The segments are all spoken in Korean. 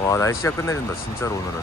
날씨가 끝내준다 진짜로 오늘은.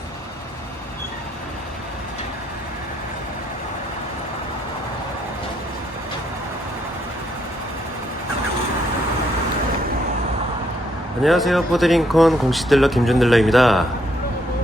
안녕하세요 포드링컨 공식 딜러 김준딜러입니다.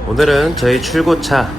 오늘은 저희 출고차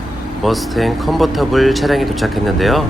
머스탱 컨버터블 차량이 도착했는데요.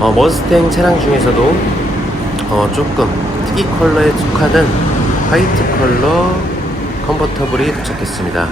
어, 머스탱 차량 중에서도 어, 조금 특이 컬러에 속하는 화이트 컬러 컨버터블이 도착했습니다.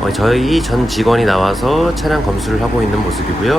어, 저희 전 직원이 나와서 차량 검수를 하고 있는 모습이고요.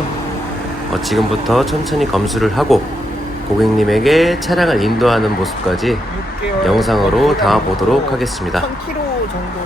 어, 지금부터 천천히 검수를 하고 고객님에게 차량을 인도하는 모습까지 6개월 영상으로 담아보도록 하겠습니다. 1000km 정도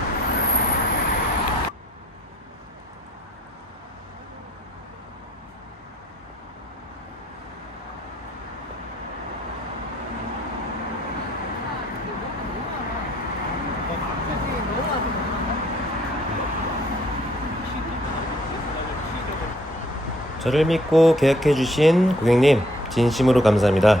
저를 믿고 계약해 주신 고객님, 진심으로 감사합니다.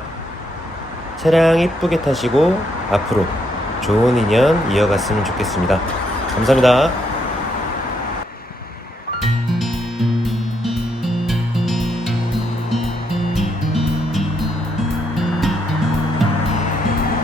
차량 이쁘게 타시고 앞으로 좋은 인연 이어갔으면 좋겠습니다. 감사합니다.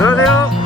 안녕하세요.